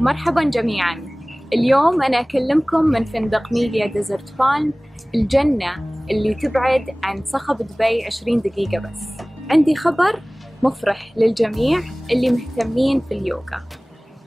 مرحبا جميعا. اليوم أنا أكلمكم من فندق Melia Desert Palm الجنة اللي تبعد عن صخب دبي 20 دقيقة بس. عندي خبر مفرح للجميع اللي مهتمين في اليوغا.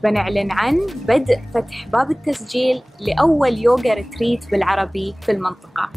بنعلن عن بدء فتح باب التسجيل لأول yoga retreat بالعربي في المنطقة.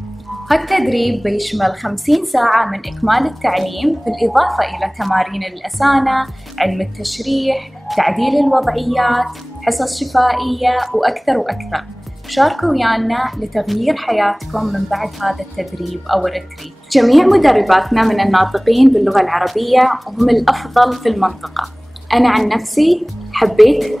هالتدريب بيشمل 50 ساعة من إكمال التعليم بالإضافة إلى تمارين الأسانة، علم التشريح، تعديل الوضعيات، حصص شفائية وأكثر وأكثر. شاركوا ويانا لتغيير حياتكم من بعد هذا التدريب أو الريتريت. جميع مدرباتنا من الناطقين باللغة العربية وهم الأفضل في المنطقة. أنا عن نفسي حبيت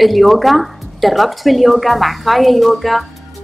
اليوغا دربت في اليوغا مع كايا يوغا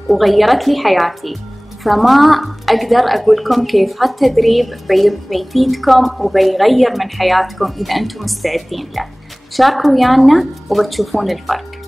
وغيرت لي حياتي. فما أقدر أقول لكم كيف هالتدريب بيفيدكم وبيغير من حياتكم إذا أنتم مستعدين له. شاركوا ويانا وبتشوفون الفرق.